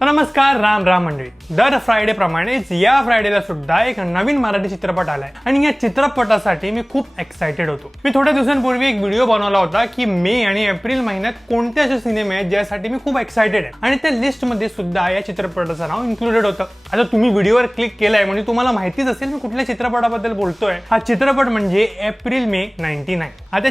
तर नमस्कार राम राम मंडळी. दर फ्रायडे प्रमाणेच या फ्रायडेला सुद्धा एक नवीन मराठी चित्रपट आलाय. आणि या चित्रपटासाठी मी खूप एक्सायटेड होतो. मी थोड्या दिवसांपूर्वी एक व्हिडिओ बनवला होता की मे आणि एप्रिल महिन्यात कोणते असे सिनेमे आहेत ज्यासाठी मी खूप एक्सायटेड आहे. आणि त्या लिस्टमध्ये सुद्धा या चित्रपटाचं नाव इन्क्लुडेड होतं. आता तुम्ही व्हिडिओवर क्लिक केलाय म्हणजे तुम्हाला माहितीच असेल मी कुठल्या चित्रपटाबद्दल बोलतोय. हा चित्रपट म्हणजे एप्रिल मे नाईन्टी नाईन आता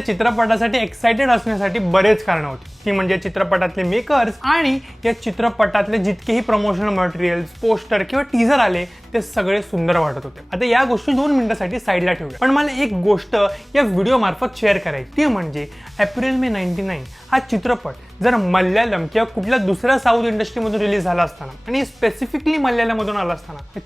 चित्रपटासाठी एक्साइटेड असण्यासाठी बरेच कारण होते. ती म्हणजे चित्रपटातले मेकर्स आणि या चित्रपटातले जितकेही प्रमोशनल मटेरियल्स पोस्टर किंवा टीझर आले ते सगळे सुंदर वाटत होते. आता या गोष्टी दोन मिनिटासाठी साईडला ठेवल्या पण मला एक गोष्ट या व्हिडिओ मार्फत शेअर करायची ती म्हणजे एप्रिल मे नाईन्टी नाईन हा चित्रपट जर मल्याळम किंवा कुठल्या दुसऱ्या साऊथ इंडस्ट्रीमधून रिलीज झाला असताना आणि स्पेसिफिकली मल्याळमधून आला असताना या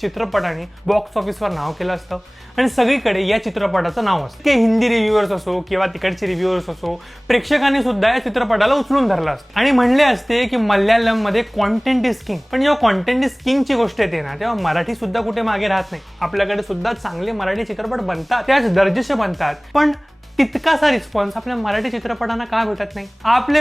चित्रपटाने बॉक्स ऑफिसवर नाव केलं असतं. आणि सगळीकडे या चित्रपटाचं नाव असतं. की हिंदी रिव्ह्युअर्स असो किंवा तिकडचे रिव्ह्युअर्स असो प्रेक्षकांनी सुद्धा या चित्रपटाला उचलून धरलं असतं. आणि म्हणले असते की मल्याळममध्ये कॉन्टेंट इज किंग पण जेव्हा कॉन्टेंट इज किंगची गोष्ट येते ना तेव्हा मराठी सुद्धा कुठे मागे राहत नाही. आपल्याकडे सुद्धा चांगले मराठी चित्रपट बनतात. त्याच दर्जेचे बनतात. पण तितकासा रिस्पॉन्स आपल्या मराठी चित्रपटांना का भेटत नाही? आपले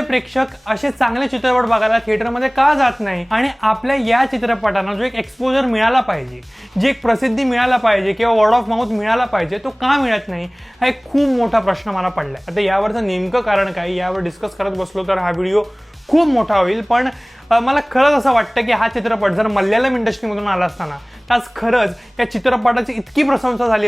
प्रेक्षक असे चांगले चित्रपट बघायला थिएटरमध्ये का जात नाही? आणि आपल्या या चित्रपटांना जो एक एक्सपोजर मिळाला पाहिजे जी एक प्रसिद्धी मिळायला पाहिजे किंवा वर्ड ऑफ माउथ मिळाला पाहिजे तो का मिळत नाही? हा एक खूप मोठा प्रश्न मला पडलाय. आता यावरचं नेमकं कारण काय? यावर डिस्कस करत बसलो तर हा व्हिडिओ खूप मोठा होईल. पण मला खरंच असं वाटतं की हा चित्रपट जर मल्याळम इंडस्ट्रीमधून आला असताना आज खरंच या चित्रपटाची इतकी प्रशंसा झाली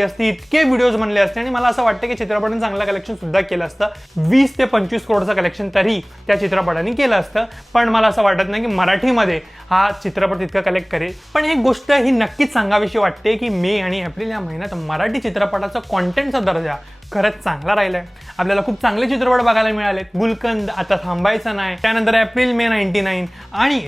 असती इतके व्हिडिओज बनले असते आणि मला असं वाटतं की चित्रपटाने चांगलं कलेक्शन सुद्धा केलं असतं. वीस ते पंचवीस करोडचं कलेक्शन तरी त्या चित्रपटाने केलं असतं. पण मला असं वाटत नाही की मराठीमध्ये हा चित्रपट इतका कलेक्ट करेल. पण एक गोष्ट ही नक्कीच सांगावीशी वाटते की मे आणि एप्रिल या महिन्यात मराठी चित्रपटाचा कॉन्टेंटचा दर्जा खरंच चांगला राहिलाय. आपल्याला खूप चांगले चित्रपट बघायला मिळाले गुलकंद आता थांबायचा नाही. त्यानंतर एप्रिल मे नाईन्टी नाईन आणि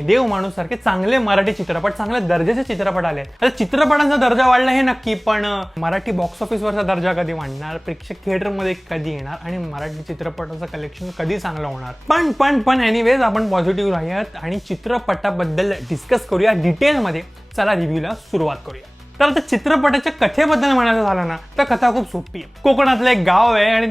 देव माणूस सारखे चांगले मराठी चित्रपट चांगल्या दर्जाचे चित्रपट आले आता चित्रपटांचा दर्जा वाढला हे नक्की पण मराठी बॉक्स ऑफिसवरचा दर्जा कधी वाढणार? प्रेक्षक थिएटरमध्ये कधी येणार? आणि मराठी चित्रपटाचं कलेक्शन कधी चांगलं होणार? पण पण पण एनिवेज आपण पॉझिटिव्ह राहूयात. आणि चित्रपटाबद्दल डिस्कस करूया डिटेलमध्ये चला रिव्ह्यूला सुरुवात करूया. तर आता चित्रपटाच्या कथेबद्दल म्हणायचं झालं ना तर कथा खूप सोपी आहे. कोकणातलं एक गाव आहे आणि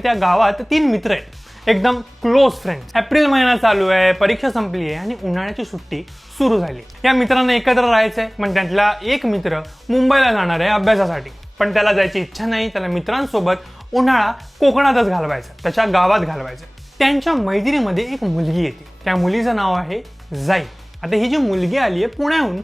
त्या गावात तीन मित्र आहेत. एकदम क्लोज फ्रेंड एप्रिल महिना चालू आहे परीक्षा संपली आहे आणि उन्हाळ्याची सुट्टी सुरू झाली. या मित्रांना एकत्र राहायचं आहे पण त्यातला एक मित्र मुंबईला जाणार आहे अभ्यासासाठी. पण त्याला जायची इच्छा नाही त्याला मित्रांसोबत उन्हाळा कोकणातच घालवायचा त्याच्या गावात घालवायचा. त्यांच्या मैत्रीमध्ये एक मुलगी येते. त्या मुलीचं नाव आहे जाई. आता ही जी मुलगी आली आहे पुण्याहून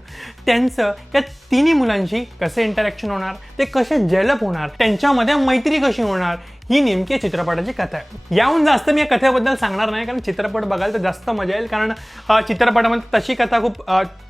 त्यांचं त्या तिन्ही मुलांशी कसे इंटरॅक्शन होणार ते कसे जलप होणार त्यांच्यामध्ये मैत्री कशी होणार ही नेमकी चित्रपटाची कथा आहे. याहून जास्त मी या कथेबद्दल सांगणार नाही कारण चित्रपट बघायला तर जास्त मजा येईल कारण चित्रपटामध्ये तशी कथा खूप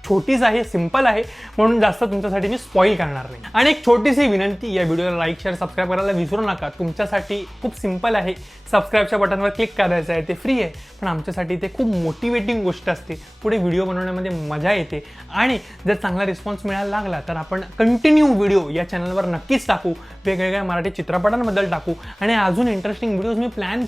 छोटीच आहे सिंपल आहे म्हणून जास्त तुमच्यासाठी मी स्पॉईल करणार नाही. आणि एक छोटीशी विनंती या व्हिडिओला लाईक शेअर सबस्क्राईब करायला विसरू नका. तुमच्यासाठी खूप सिंपल आहे. सबस्क्राईबच्या बटनवर क्लिक करायचं आहे ते फ्री आहे. पण आमच्यासाठी ते खूप मोटिवेटिंग गोष्ट असते. पुढे व्हिडिओ बनवण्यामध्ये मजा येते. आणि जर चांगला रिस्पॉन्स मिळायला लागला तर आपण कंटिन्यू व्हिडिओ या चॅनलवर नक्कीच टाकू. वेगवेगळ्या मराठी चित्रपटांबद्दल टाकू. आणि अजून इंटरेस्टिंग व्हिडिओज मी प्लॅन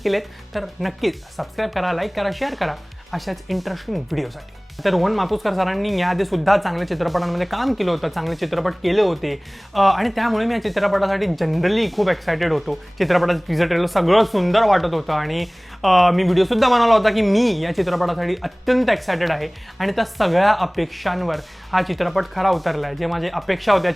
केलेत तर नक्कीच सबस्क्राईब करा लाईक करा शेअर करा अशाच इंटरेस्टिंग व्हिडिओसाठी तर रोहन मापूसकर सरांनी याआधी सुद्धा चांगल्या चित्रपटांमध्ये काम केलं होतं चांगले चित्रपट केले होते. आणि त्यामुळे मी या चित्रपटासाठी जनरली खूप एक्सायटेड होतो. चित्रपटाचं टीजर ट्रेलर सगळं सुंदर वाटत होतं आणि मी व्हिडिओसुद्धा बनवला होता की मी या चित्रपटासाठी अत्यंत एक्सायटेड आहे. आणि त्या सगळ्या अपेक्षांवर हा चित्रपट खरा उतरला आहे जे माझे अपेक्षा होत्या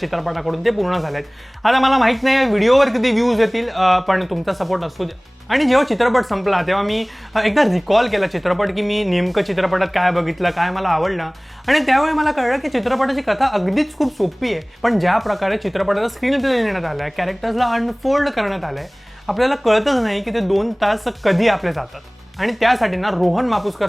चित्रपटाकडून ते पूर्ण झालेत. आता मला माहीत नाही व्हिडिओवर किती व्ह्यूज येतील पण तुमचा सपोर्ट असू द्या. आणि जेव्हा चित्रपट संपला तेव्हा मी एकदा रिकॉल केला चित्रपट की मी नेमकं चित्रपटात काय बघितलं काय मला आवडलं. आणि त्यावेळी मला कळलं की चित्रपटाची कथा अगदीच खूप सोपी आहे. पण ज्या प्रकारे चित्रपटाचा स्क्रीन प्ले देण्यात आला आहे कॅरेक्टर्सला अनफोल्ड करण्यात आलं आहे आपल्याला कळतच नाही की ते दोन तास कधी आपले जातात. आणि त्यासाठी ना रोहन मापुसकर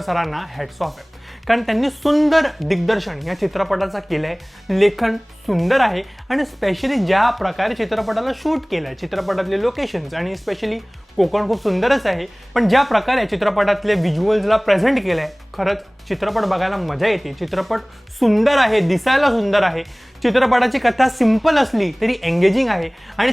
सरांना हॅट्स ऑफ आहे. कारण त्यांनी सुंदर दिग्दर्शन या चित्रपटाचा केलं आहे लेखन सुंदर आहे आणि स्पेशली ज्या प्रकारे चित्रपटाला शूट केलं आहे चित्रपटातले लोकेशन्स आणि स्पेशली कोकण खूप सुंदरच आहे. पण ज्या प्रकारे चित्रपटातले व्हिज्युअल्सला प्रेझेंट केलं आहे खरंच चित्रपट बघायला मजा येते. चित्रपट सुंदर आहे दिसायला सुंदर आहे. चित्रपटाची कथा सिंपल असली तरी एंगेजिंग आहे. आणि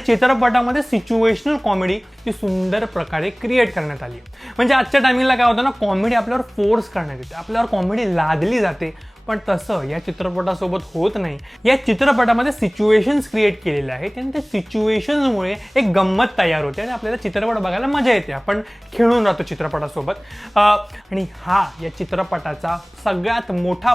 चित्रपटामध्ये सिच्युएशनल कॉमेडी ती सुंदर प्रकारे क्रिएट करण्यात आली. आहे म्हणजे आजच्या टायमिंगला काय होतं ना कॉमेडी आपल्यावर फोर्स करण्यात येते. आपल्यावर कॉमेडी लादली जाते. पण तसं या चित्रपटासोबत होत नाही. या चित्रपटामध्ये सिच्युएशन्स क्रिएट केलेले आहेत आणि त्या सिच्युएशन्समुळे एक गंमत तयार होते आणि आपल्याला चित्रपट बघायला मजा येते. आपण खेळून राहतो चित्रपटासोबत. आणि हा या चित्रपटाचा सगळ्यात मोठा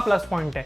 प्लस पॉईंट आहे.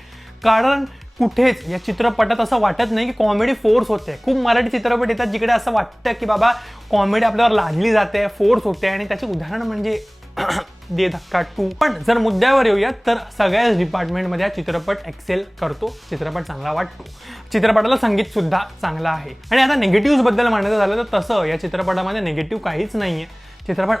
कारण कुठेच या चित्रपटात असं वाटत नाही की कॉमेडी फोर्स होते. खूप मराठी चित्रपट येतात जिकडे असं वाटतं की बाबा कॉमेडी आपल्यावर लादली जाते फोर्स होते आणि त्याचे उदाहरण म्हणजे दे धक्का टू. पण जर मुद्द्यावर येऊयात तर सगळ्याच डिपार्टमेंटमध्ये हा चित्रपट एक्सेल करतो. चित्रपट चांगला वाटतो. चित्रपटाला संगीत सुद्धा चांगला आहे. आणि आता negatives बद्दल म्हणायचं झालं तर तसं या चित्रपटामध्ये निगेटिव्ह काहीच नाही आहे चित्रपट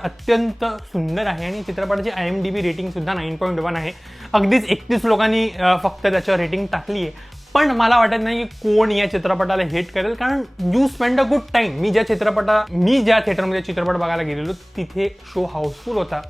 अत्यंत सुंदर आहे आणि चित्रपटाची I M D B rating सुद्धा नाईन पॉईंट वन आहे. अगदीच एकतीस लोकांनी फक्त त्याच्यावर रेटिंग टाकली आहे पण मला वाटत नाही की कोण या चित्रपटाला हेट करेल कारण you spend a good time मी ज्या चित्रपटा मी ज्या थिएटरमध्ये चित्रपट बघायला गेलेलो तिथे शो हाऊसफुल होता.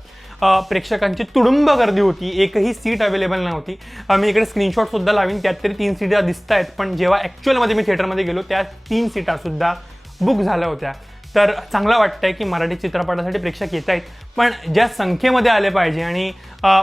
प्रेक्षकांची तुडुंब गर्दी होती एकही सीट अवेलेबल नव्हती. मी इकडे स्क्रीनशॉट सुद्धा लावीन त्यात तरी तीन सीटा दिसत आहेत पण जेव्हा ॲक्च्युअलमध्ये मी थिएटरमध्ये गेलो त्या तीन सीटा सुद्धा बुक झाल्या होत्या. तर चांगलं वाटतंय की मराठी चित्रपटासाठी प्रेक्षक येत आहेत. पण ज्या संख्येमध्ये आले पाहिजे आणि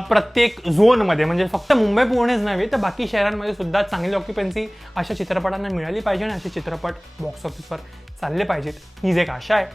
प्रत्येक झोनमध्ये म्हणजे फक्त मुंबई पुणेच नव्हे तर बाकी शहरांमध्ये सुद्धा चांगली ऑक्युपन्सी अशा चित्रपटांना मिळाली पाहिजे आणि असे चित्रपट बॉक्स ऑफिसवर चालले पाहिजेत. हीच एक आशा आहे.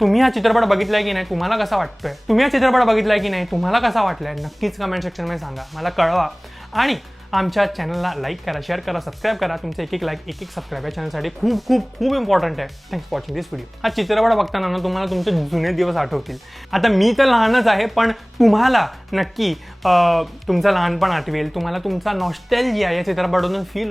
तुम्ही हा चित्रपट बघितलाय की नाही तुम्हाला कसा वाटतोय? तुम्ही हा चित्रपट बघितलाय की नाही तुम्हाला कसा वाटलाय? नक्कीच कमेंट सेक्शनमध्ये सांगा. मला कळवा. आणि आमच्या चॅनलला लाईक करा शेअर करा सबस्क्राईब करा. तुमचे एक एक लाईक एक एक सबस्क्राईब या चॅनलसाठी खूप खूप खूप इम्पॉर्टंट आहे. थँक्स वॉचिंग दिस व्हिडिओ हा चित्रपट बघताना ना तुम्हाला तुमचे जुने दिवस आठवतील. आता मी तर लहानच आहे पण तुम्हाला नक्की तुमचं लहानपण आठवेल. तुम्हाला तुमचा नॉस्टॅल्जिया या चित्रपटातून फील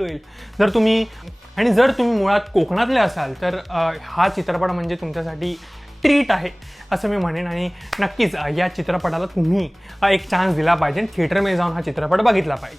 होईल. जर तुम्ही आणि जर तुम्ही मुळात कोकणातले असाल तर हा चित्रपट म्हणजे तुमच्यासाठी ट्रीट आहे असं मी म्हणेन. आणि नक्कीच या चित्रपटाला तुम्ही एक चान्स दिला पाहिजे. थिएटरमध्ये जाऊन हा चित्रपट बघितला पाहिजे.